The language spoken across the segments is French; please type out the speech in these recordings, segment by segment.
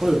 Ouais,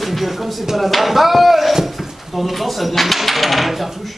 c'est que comme c'est pas la balle, de temps en temps ça vient de la cartouche.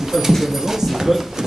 C'est pas c'est.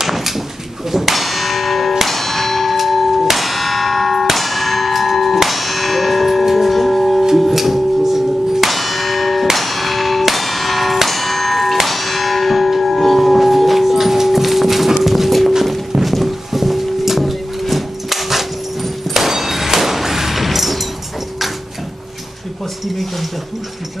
Pas ce qu'il met comme cartouche, putain.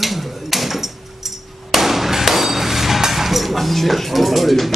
Les-